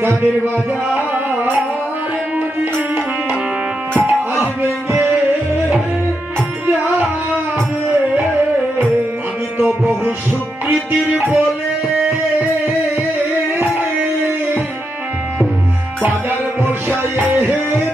চাঁদের বাজার বুঝি আসবে আমি তো বহু সুকৃতির বলে বাজার বসাইয়েছিলাম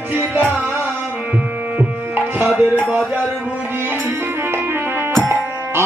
ছাদের বাজার বুঝি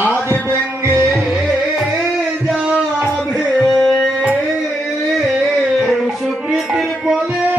আজ ব্যঙ্গে যাবে। সুকৃতির বলে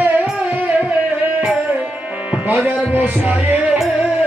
বাজার বসাইয়েছিলাম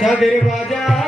ছাদের বাজার